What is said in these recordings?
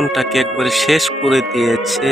জীবনটাকে একবারে শেষ করে দিয়েছে।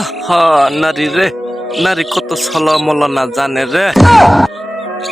আহা নারী রে নারী কত ছলমলনা জানে রে।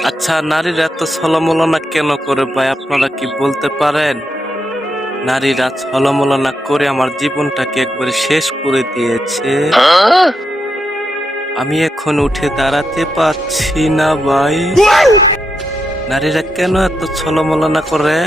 আচ্ছা নারীরা এত ছলমলনা কেন করে ভাই আপনারা কি বলতে পারেন? নারীরা ছলমলনা করে আমার জীবনটাকে একবারে শেষ করে দিয়েছে। আমি এখন উঠে দাঁড়াতে পারছি না ভাই। নারীরা কেন এত ছলমলনা করে?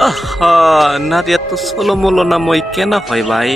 নারী এত ছলমলনাময় কেন হয় ভাই?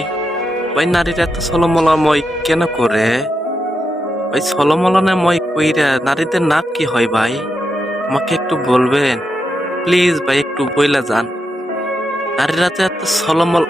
ভাই নারীরা এত ছলমলনাময় কেন করে? ভাই ছলমলনাময় কইরা নারীদের নাম কি হয় ভাই? আমাকে একটু বলবেন? প্লিজ ভাই, একটু বইলা যান। নারীরা তো এত ছলমল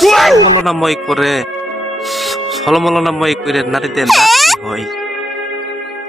ছলমলনাময় করে ছলমলনাময় করে নারীদের নাম কি হয়?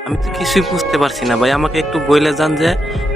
আমি তো কিছুই বুঝতে পারছি না ভাই, আমাকে একটু বইলে যান যে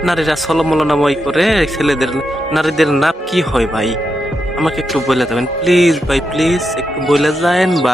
নারীরা সলমলনাময় করে ছেলেদের নারীদের নাম কি হয় ভাই? আমাকে একটু বলে দেবেন। প্লিজ ভাই, প্লিজ একটু বলে যায়েন বা